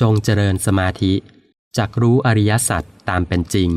จงเจริญสมาธิจักรู้อริยสัจตามเป็นจริง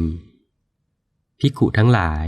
ภิกุทั้งหลาย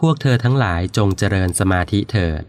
พวกเธอทั้งหลายจงเจริญสมาธิเถิด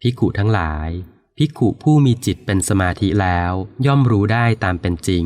ภิกุทั้งหลายภิกุผู้มีจิตเป็นสมาธิแล้วย่อมรู้ได้ตามเป็นจริง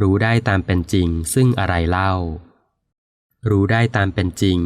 รู้ได้ตามเป็นจริงซึ่งอะไรเล่า รู้ได้ตามเป็นจริง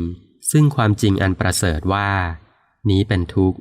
ซึ่งความจริงอันประเสริฐว่า นี้เป็นทุกข์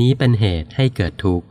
นี้เป็นเหตุให้เกิดทุกข์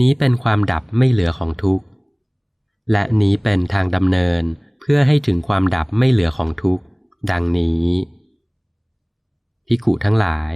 นี้เป็นความดับไม่เหลือของทุกข์ และนี้เป็นทางดำเนินเพื่อให้ถึงความดับไม่เหลือของทุกข์ ดังนี้ภิกุทั้งหลาย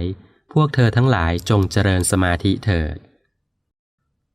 พวกเธอทั้งหลายจงเจริญสมาธิเถิด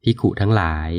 ภิกุทั้งหลาย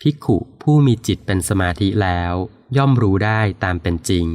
ภิกุผู้มีจิตเป็นสมาธิแล้ว ย่อมรู้ได้ตามเป็นจริง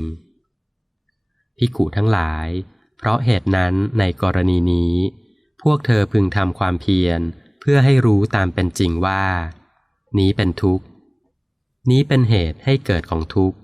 ภิกุทั้งหลาย เพราะเหตุนั้นในกรณีนี้ พวกเธอพึงทำความเพียร เพื่อให้รู้ตามเป็นจริงว่า นี้เป็นทุกข์ นี้เป็นเหตุให้เกิดของทุกข์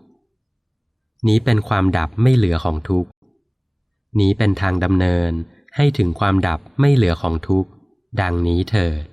นี้เป็นความดับไม่เหลือของทุกข์ นี้เป็นทางดำเนินให้ถึงความดับไม่เหลือของทุกข์ ดังนี้เถิด